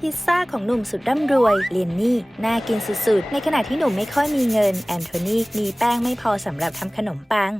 พิซซ่าของหนุ่มสุดร่ำรวยเลียนนี่น่ากินสุดๆ ในขณะที่หนุ่มไม่ค่อยมีเงิน แอนโทนีมีแป้งไม่พอสำหรับทำขนมปัง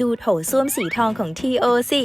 ดูโถส้วมสีทองของทีโอสิ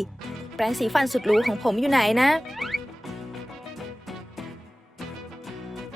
แปรงสีฟันสุดหรูของผมอยู่ไหนนะ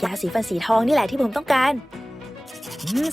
ยาสีฟันสีทองนี่แหละที่ผมต้องการ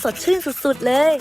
สดชื่นสุดๆเลย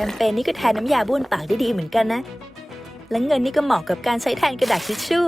ชมเปญนี่ก็แทนน้ำยาบ้วนปากได้ดีเหมือนกันนะ และเงินนี่ก็เหมาะกับการใช้แทนกระดาษทิชชู่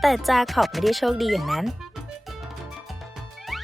แต่จาขอบไม่ได้โชคดีอย่างนั้น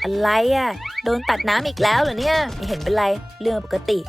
อะไรอะ่ะ โดนตัดน้ำอีกแล้วเหรอเนี่ย ไม่เห็นเป็นไร เรื่องปกติ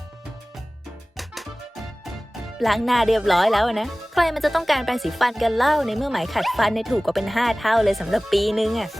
ล้างหน้าเรียบร้อยแล้วนะ ใครมันจะต้องการแปรงสีฟันกันเล่าในเมื่อหมายขัดฟันในถูกกว่าเป็น 5 เท่าเลยสำหรับปีนึงอะ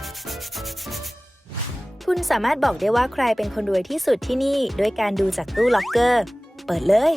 คุณสามารถบอกได้ว่าใครเป็นคนรวยที่สุดที่นี่ด้วยการดูจากตู้ล็อกเกอร์ เปิดเลย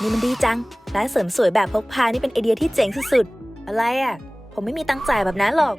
นี่มันดีจัง ร้านเสริมสวยแบบพกพานี่เป็นไอเดียที่เจ๋งสุดๆ อะไรอะผมไม่มีตังจ่ายแบบนั้นหรอก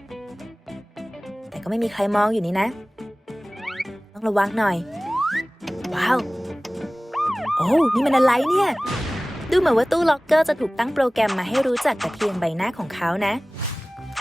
แต่ก็ไม่มีใครมองอยู่นี่นะ ต้องระวังหน่อย ว้าว โอ้นี่มันอะไรเนี่ย ดูเหมือนว่าตู้ล็อกเกอร์จะถูกตั้งโปรแกรมมาให้รู้จักแต่เพียงใบหน้าของเขานะ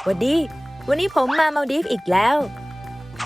วัสดี วันนี้ผมมามาดีฟอีกแล้ว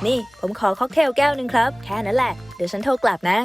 นี่ผมขอค็อกเทลแก้วหนึ่งครับ แค่นั้นแหละ เดี๋ยวฉันโทรกลับนะ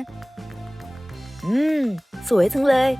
อืม สวยจังเลย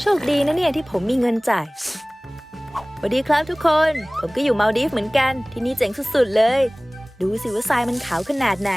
โชคดีนะเนี่ยที่ผมมีเงินจ่ายสวัสดีครับทุกคน ผมก็อยู่มาลดีฟเหมือนกัน ที่นี่เจ๋งสุดๆเลย ดูสิว่าทรายมันขาวขนาดไหน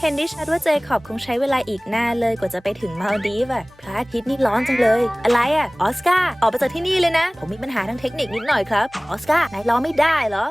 เห็นดิชัดว่าเจคอบคงใช้เวลาอีกนานเลยกว่าจะไปถึงมาลดีฟอะพระอาทิตย์นี่ร้อนจังเลย อะไรอะออสการ์ออกไปจากที่นี่เลยนะ ผมมีปัญหาทางเทคนิคนิดหน่อยครับ ออสการ์นายรอไม่ได้เหรอ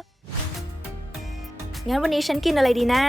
งั้นวันนี้ฉันกินอะไรดีนะ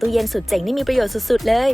ตู้เย็นสุดเจ๋งนี่มีประโยชน์สุดๆเลย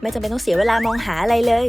ไม่จำเป็นต้องเสียเวลามองหาอะไรเลย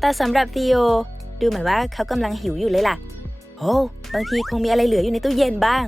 แต่สำหรับซีโอดูเหมือนว่าเขากำลังหิวอยู่เลยล่ะ โอ้บางทีคงมีอะไรเหลืออยู่ในตู้เย็นบ้าง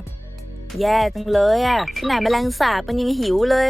แย่จังเลยอะขนาดแมลงสาบมันยังหิวเลย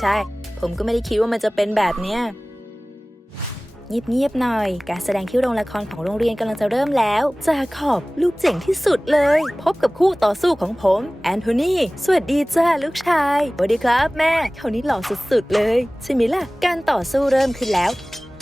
ใช่ ผมก็ไม่ได้คิดว่ามันจะเป็นแบบเนี้ย เงียบๆหน่อย การแสดงที่โรงละครของโรงเรียนกำลังจะเริ่มแล้วจาขอบลูกเจ๋งที่สุดเลย พบกับคู่ต่อสู้ของผม แอนโทนีสวัสดีจ้าลูกชายสวัสดีครับแม่เขานี้หล่อสุดๆเลย ใช่ไหมล่ะ การต่อสู้เริ่มขึ้นแล้ว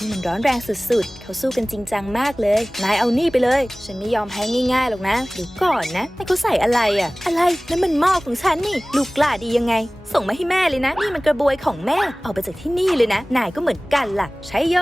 นี่มันร้อนแรงสุดๆ เขาสู้กันจริงจังมากเลย นายเอานี่ไปเลย ฉันไม่ยอมแพ้ง่ายๆหรอกนะเดี๋ยวก่อนนะนายเขาใส่อะไรอะอะไรนั่นมันหม้อของฉันนี่ ลูกกล้าดียังไง ส่งมาให้แม่เลยนะ นี่มันกระบวยของแม่ เอาไปจากที่นี่เลยนะ นายก็เหมือนกันล่ะ ใช้โย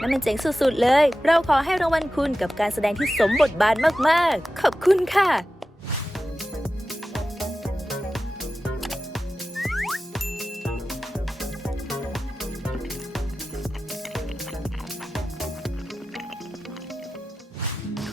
นั่นมันเจ๋งสุดๆเลย เราขอให้รางวัลคุณกับการแสดงที่สมบทบาทมากๆ ขอบคุณค่ะ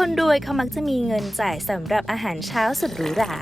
คนรวยเขามักจะมีเงินจ่ายสำหรับอาหารเช้าสุดหรูหรา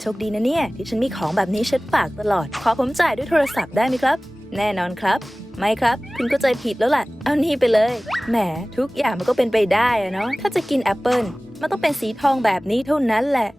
โชคดีนะเนี่ย ที่ฉันมีของแบบนี้เช็ดปากตลอด ขอผมจ่ายด้วยโทรศัพท์ได้ไหมครับ แน่นอนครับ ไม่ครับ คุณเข้าใจผิดแล้วล่ะ เอานี่ไปเลย แหม ทุกอย่างมันก็เป็นไปได้อะเนาะ ถ้าจะกินแอปเปิลมันต้องเป็นสีทองแบบนี้เท่านั้นแหละ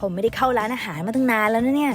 ผมไม่ได้เข้าร้านอาหารมาตั้งนานแล้วนะเนี่ย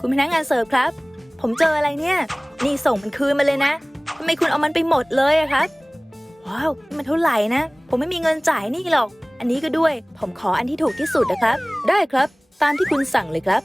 คุณพนักงานเสิร์ฟครับ ผมเจออะไรเนี่ย นี่ส่งมันคืนมาเลยนะทำไมคุณเอามันไปหมดเลยอะครับ ว้าวนี่มันเท่าไหร่นะ ผมไม่มีเงินจ่ายนี่หรอก อันนี้ก็ด้วย ผมขออันที่ถูกที่สุดนะครับ ได้ครับ ตามที่คุณสั่งเลยครับ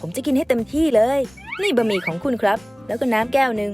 ผมจะกินให้เต็มที่เลย นี่บะหมี่ของคุณครับ แล้วก็น้ำแก้วหนึ่ง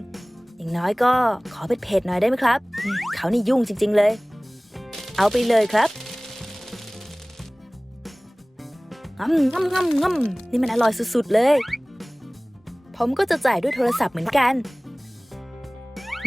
อย่างน้อยก็ขอเผ็ดๆหน่อยได้ไหมครับ เขานี่ยุ่งจริง ๆเลย เอาไปเลยครับงำงำงำงำนี่มันอร่อยสุดๆเลย ผมก็จะจ่ายด้วยโทรศัพท์เหมือนกัน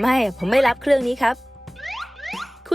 ไม่ ผมไม่รับเครื่องนี้ครับ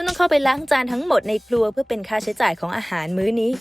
คุณต้องเข้าไปล้างจานทั้งหมดในครัวเพื่อเป็นค่าใช้จ่ายของอาหารมื้อนี้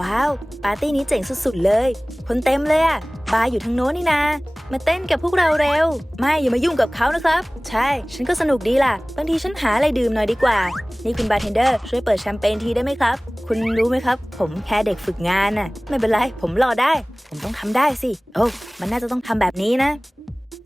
ว้าว ปาร์ตี้นี้เจ๋งสุดๆเลย คนเต็มเลยอะบาร์อยู่ทางโน้นนี่นามาเต้นกับพวกเราเร็ว ไม่อย่ามายุ่งกับเขานะครับ ใช่ ฉันก็สนุกดีล่ะ บางทีฉันหาอะไรดื่มหน่อยดีกว่า นี่คุณบาร์เทนเดอร์ช่วยเปิดแชมเปญทีได้ไหมครับ คุณรู้ไหมครับ ผมแค่เด็กฝึกงานน่ะ ไม่เป็นไร ผมรอได้ ผมต้องทำได้สิ โอ้ มันน่าจะต้องทำแบบนี้นะ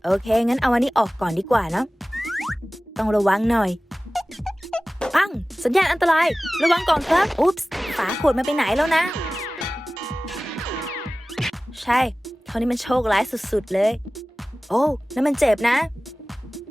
โอเค งั้นเอาอันนี้ออกก่อนดีกว่าเนาะต้องระวังหน่อย ปัง สัญญาณอันตราย ระวังก่อนครับ อุ๊ปส์ฝาขวดมันไปไหนแล้วนะ ใช่เขานี่มันโชคร้ายสุดๆเลย โอ้นั่นมันเจ็บนะ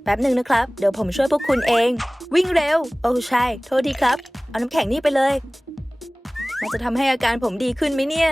แป๊บหนึ่งนะครับ เดี๋ยวผมช่วยพวกคุณเอง วิ่งเร็ว โอ้ใช่ โทษทีครับ เอาน้ำแข็งนี่ไปเลย มันจะทำให้อาการผมดีขึ้นไหมเนี่ย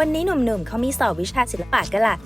วันนี้หนุ่มๆเขามีสอบวิชาศิลปะกันล่ะ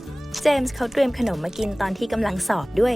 เจมส์เขาเตรียมขนมมากินตอนที่กำลังสอบด้วย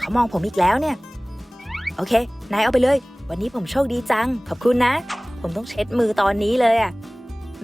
เขามองผมอีกแล้วเนี่ย โอเค นายเอาไปเลย วันนี้ผมโชคดีจัง ขอบคุณนะ ผมต้องเช็ดมือตอนนี้เลยอะ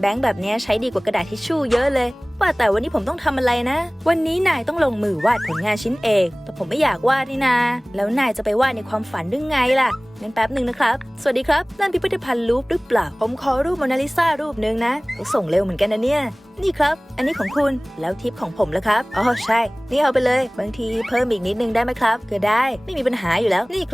แบงค์แบบเนี้ยใช้ดีกว่ากระดาษทิชชู่เยอะเลย ว่าแต่วันนี้ผมต้องทำอะไรนะ วันนี้นายต้องลงมือวาดผลงานชิ้นเอก แต่ผมไม่อยากวาดนี่นา แล้วนายจะไปวาดในความฝันได้ไงล่ะ งั้นแป๊บหนึ่งนะครับ สวัสดีครับ นั่นพิพิธภัณฑ์ลูฟหรือเปล่า ผมขอรูปโมนาลิซารูปหนึ่งนะเขาส่งเร็วเหมือนกันนะเนี่ย นี่ครับ อันนี้ของคุณ แล้วทิปของผมแล้วครับ อ๋อใช่ นี่เอาไปเลย บางทีเพิ่มอีกนิดนึงได้ไหมครับ ก็ได้ ไม่มีปัญหาอยู่แล้ว นี่ค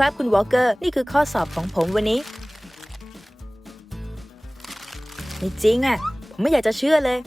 รับคุณวอลเกอร์ นี่คือข้อสอบของผมวันนี้ไม่จริงอะ ผมไม่อยากจะเชื่อเลย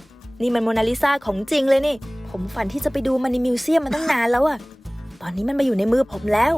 นี่มันโมนาลิซาของจริงเลยนี่ ผมฝันที่จะไปดูมันในมิวเซียมมาตั้งนานแล้วอะตอนนี้มันมาอยู่ในมือผมแล้ว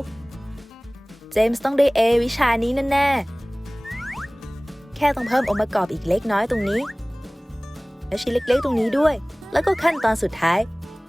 เจมส์ต้องได้เอวิชานี้แน่ๆ แค่ต้องเพิ่มองค์ประกอบอีกเล็กน้อยตรงนี้ และชิ้นเล็กๆ ตรงนี้ด้วย แล้วก็ขั้นตอนสุดท้าย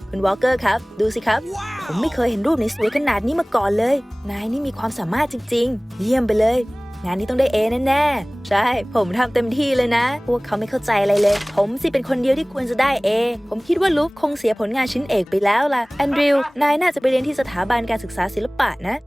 คุณวอลเกอร์ครับ ดูสิครับ ผมไม่เคยเห็นรูปในสวยขนาดนี้มาก่อนเลย นายนี่มีความสามารถจริง ๆ เยี่ยมไปเลย งานนี้ต้องได้เอแน่ๆ ใช่ ผมทำเต็มที่เลยนะ พวกเขาไม่เข้าใจอะไรเลย ผมสิเป็นคนเดียวที่ควรจะได้เอผมคิดว่าลูกคงเสียผลงานชิ้นเอกไปแล้วล่ะแอนดริวนายน่าจะไปเรียนที่สถาบันการศึกษาศิลปะนะ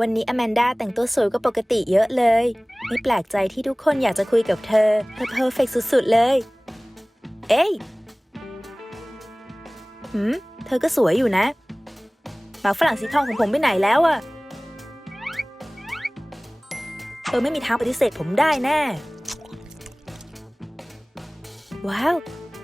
วันนี้อแมนดาแต่งตัวสวยกว่าปกติเยอะเลย ไม่แปลกใจที่ทุกคนอยากจะคุยกับเธอเธอเพอร์เฟกสุดๆเลย เอ้ยหืม เธอก็สวยอยู่นะหมาฝรั่งสีทองของผมไปไหนแล้วอะเธอไม่มีทางปฏิเสธผมได้แน่ว้าว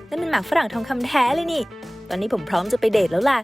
นั่นเป็นหมากฝรั่งทองคำแท้เลยนี่ ตอนนี้ผมพร้อมจะไปเดทแล้วล่ะ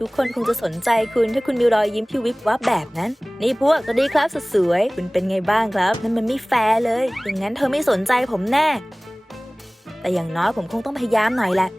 ทุกคนคงจะสนใจคุณถ้าคุณมีรอยยิ้มที่วิบวับแบบนั้น นี่พวกสวัสดีครับสุดสวย คุณเป็นไงบ้างครับ นั่นมันไม่แฟร์เลย อย่างนั้นเธอไม่สนใจผมแน่ แต่อย่างน้อยผมคงต้องพยายามหน่อยแหละ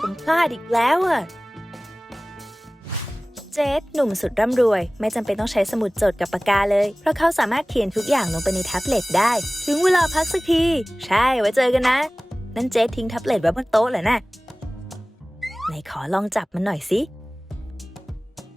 ผมพลาดอีกแล้วอะเจสหนุ่มสุดร่ำรวย ไม่จำเป็นต้องใช้สมุดจดกับปากกาเลย เพราะเขาสามารถเขียนทุกอย่างลงไปในแท็บเล็ตได้ ถึงเวลาพักสักที ใช่ไว้เจอกันนะ นั่นเจ๊ทิ้งแท็บเล็ตไว้บนโต๊ะเหรอนะไหนขอลองจับมันหน่อยสิ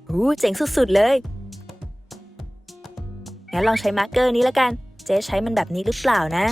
อู้เจ๋งสุดๆเลยงั้นลองใช้มาร์กเกอร์นี้แล้วกัน เจ๊ใช้มันแบบนี้หรือเปล่านะ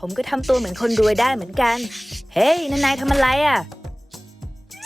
ผมก็ทำตัวเหมือนคนรวยได้เหมือนกัน เฮ้ยนนายทำอะไรอะ่ะ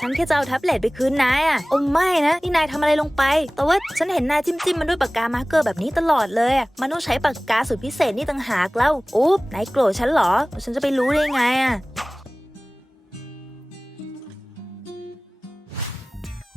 ฉันแค่จะเอาแท็บเล็ตไปคืนนายอะ่ะโอ้ไม่นะนี่นายทำอะไรลงไป แต่ว่าฉันเห็นนายจิ้มจิ้มๆมันด้วยปากกามาร์กเกอร์แบบนี้ตลอดเลยอะมันต้องใช้ปากกาสุดพิเศษนี่ต่างหากแล้วอุ๊บนายโกรธฉันเหรอ ฉันจะไปรู้ได้ไงอะ่ะ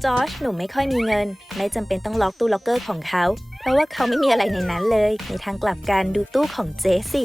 จอร์จหนุ่มไม่ค่อยมีเงิน ไม่จำเป็นต้องล็อกตู้ล็อกเกอร์ของเขา เพราะว่าเขาไม่มีอะไรในนั้นเลย ในทางกลับกันดูตู้ของเจสสิ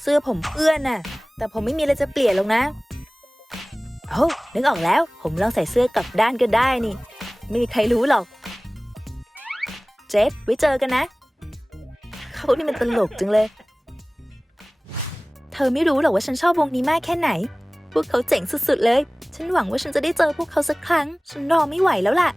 เสื้อผมเปื้อนน่ะ แต่ผมไม่มีอะไรจะเปลี่ยนหรอกนะ โอ้นึกออกแล้ว ผมลองใส่เสื้อกลับด้านก็ได้นี่ ไม่มีใครรู้หรอก เจสไว้เจอกันนะ เขานี่มันตลกจังเลย เธอไม่รู้หรอกว่าฉันชอบวงนี้มากแค่ไหน พวกเขาเจ๋งสุดๆเลย ฉันหวังว่าฉันจะได้เจอพวกเขาสักครั้ง ฉันรอไม่ไหวแล้วล่ะ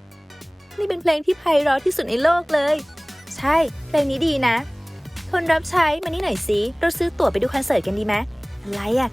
นี่เป็นเพลงที่ไพเราะที่สุดในโลกเลย ใช่ เพลงนี้ดีนะ คนรับใช้มานี่หน่อยสิ เราซื้อตั๋วไปดูคอนเสิร์ตกันดีไหมอะไรอะ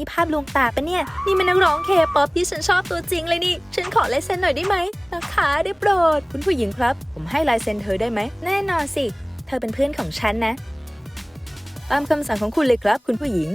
นี่ภาพลวงตาปะเนี่ย นี่มันนักร้องเคป๊อปที่ฉันชอบตัวจริงเลยนี่ ฉันขอลายเซ็นหน่อยได้ไหมนะคะได้โปรด คุณผู้หญิงครับ ผมให้ลายเซ็นเธอได้ไหม แน่นอนสิ เธอเป็นเพื่อนของฉันนะ ตามคำสั่งของคุณเลยครับ คุณผู้หญิง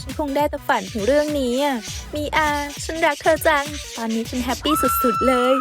ฉันคงได้แต่ฝันถึงเรื่องนี้อะ มีอา ฉันรักเธอจัง ตอนนี้ฉันแฮปปี้สุดๆเลย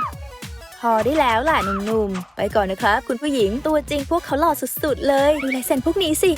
พอได้แล้วล่ะหนุ่มๆ ไปก่อนนะครับ คุณผู้หญิงตัวจริงพวกเขาหล่อสุดๆ เลยดูลายเซ็นพวกนี้สิ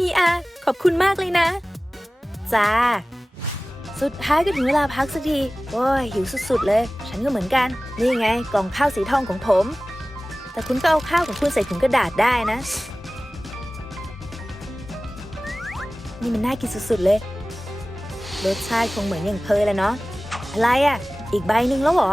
มีอา ขอบคุณมากเลยนะ จ้า สุดท้ายก็ถึงเวลาพักสักทีโอ้ยหิวสุดๆเลย ฉันก็เหมือนกัน นี่ไง กล่องข้าวสีทองของผม แต่คุณก็เอาข้าวของคุณใส่ถุงกระดาษได้นะ นี่มันน่ากินสุดๆเลย รสชาติคงเหมือนอย่างเพยแหละเนาะ อะไรอะ่ะ อีกใบหนึ่งแล้วเหรอ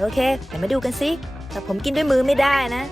โอเคเดี๋ยวมาดูกันสิ แต่ผมกินด้วยมือไม่ได้นะ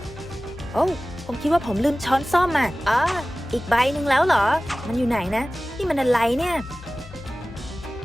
โอ้ผมคิดว่าผมลืมช้อนซ่อมอะอ๋ออีกใบหนึ่งแล้วเหรอ มันอยู่ไหนนะ นี่มันอะไรเนี่ย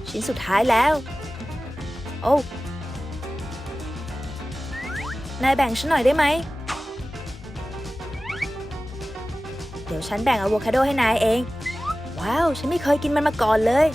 ชิ้นสุดท้ายแล้ว โอ้ นายแบ่งฉันหน่อยได้ไหม เดี๋ยวฉันแบ่งอะโวคาโดให้นายเอง ว้าว ฉันไม่เคยกินมันมาก่อนเลย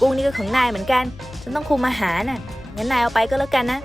กุ้งนี่ก็ของนายเหมือนกัน ฉันต้องคุมอาหารน่ะ งั้นนายเอาไปก็แล้วกันนะ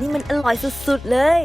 นี่มันอร่อยสุดๆเลย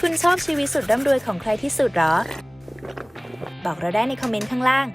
คุณชอบชีวิตสุดร่ำรวยของใครที่สุดหรอ บอกเราได้ในคอมเมนต์ข้างล่าง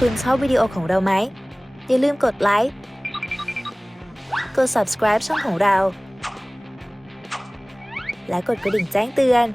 คุณชอบวิดีโอของเราไหม อย่าลืมกดไลค์ กด subscribe ช่องของเรา และกดกระดิ่งแจ้งเตือน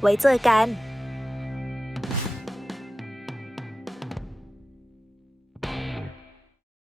ไว้เจอกัน